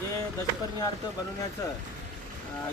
जे दशपर्णी अर्थ बनवण्याचं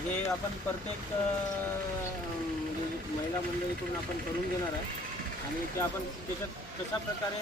हे आपण प्रत्येक म्हणजे महिला मंडळीकडून आपण करून घेणार आहे. आणि ते आपण त्याच्यात कशा प्रकारे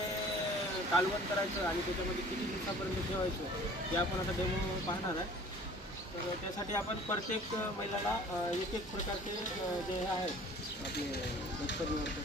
कालवण करायचं आणि त्याच्यामध्ये किती दिवसापर्यंत ठेवायचं ते आपण आता डेमो पाहणार आहे. तर त्यासाठी आपण प्रत्येक महिलाला एक एक प्रकारचे जे हे आहेत आपले दशपर्णी अर्थ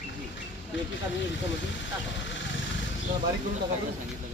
ते एकेकाने ह्याच्यामध्ये टाकावं. बारीक करून टाकायचं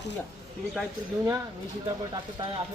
टाकूया तुम्ही काहीतरी घेऊन या मी सीताफळ टाकत आहे असं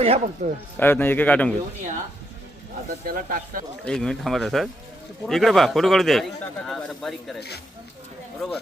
घ्या. फक्त काय होत नाही एक एक आटम घेऊ घेऊन या आता त्याला टाकतात एक मिनिट थांबा सर इकडे पहा फोटो काढू दे बारीक हा, करायचा बरोबर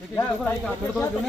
थोडं थोडं घेऊन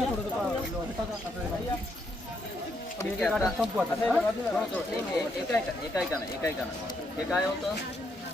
काय होतं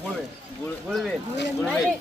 गुळ गुळवेल गुळवेल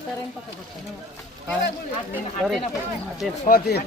हा, ते.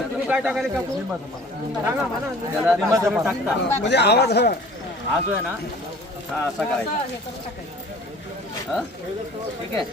तुम्ही काय टाकायला काकू सांगा म्हणा त्याला असं टाकता म्हणजे आवाज हा हा जो आहे ना हा असा करायचा हा? ठीक आहे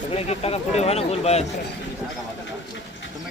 सगळे एक टाका पुढे व्हा ना बोल बाहेर तुम्ही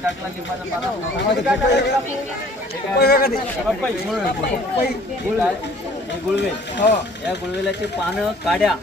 टाकला गुळवेल या गुळवेलाचे पानं काड्या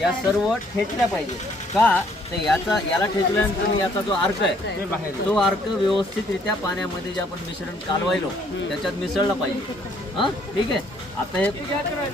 या सर्व ठेचल्या पाहिजे. का? तर याचा याला ठेचल्यानंतर याचा जो अर्क आहे तो अर्क व्यवस्थितरित्या पाण्यामध्ये जे आपण मिश्रण कालवायलो त्याच्यात मिसळला पाहिजे. हां? ठीक आहे? आता हे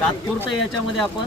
तात्पुरतं याच्यामध्ये आपण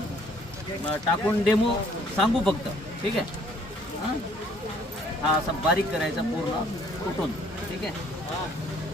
टाकून डेमो सांगू फक्त. ठीक आहे? हां? हा असा बारीक करायचा पूर्ण. कुठून ठीक आहे?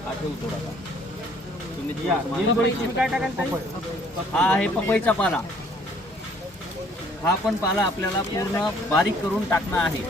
हा ठेवू थोडासा तुम्ही काय हा आहे पपईचा पाला. हा पण पाला आपल्याला पूर्ण बारीक करून टाकणं आहे.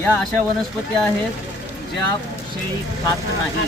या अशा वनस्पती आहेत ज्या शेळी खात नाही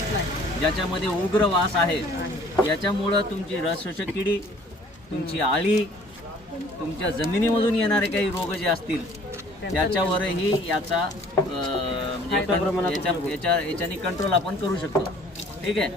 ज्याच्यामध्ये उग्र वास आहे. याच्यामुळं तुमची रसशोषक किडी तुमची आळी तुमच्या जमिनीमधून येणारे काही रोग जे असतील त्याच्यावरही याचा म्हणजे याच्या याच्या याच्याने कंट्रोल आपण करू शकतो. ठीक आहे?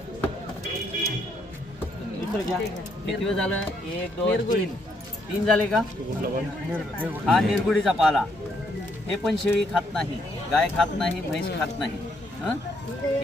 किती वेळ झालं? एक दोन तीन. तीन झाले का? हा निरगुडीचा पाला. हे पण शेळी खात नाही. गाय खात नाही म्हैस खात नाही. हं?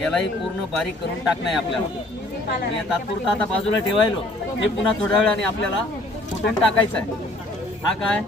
यालाही पूर्ण बारीक करून टाकणं आहे आपल्याला. हे तात्पुरता आता बाजूला ठेवायलो. हे पुन्हा थोड्या वेळाने आपल्याला कुठून टाकायचं आहे? हा काय?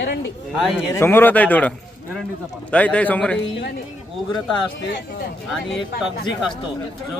एरंडी. समोर होत आहे थोडं. ताई ताई समोर उग्रता असते आणि एक टॉक्झिक असतो जो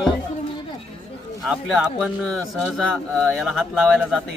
आपल्या आपण सहजा याला हात लावायला जाता.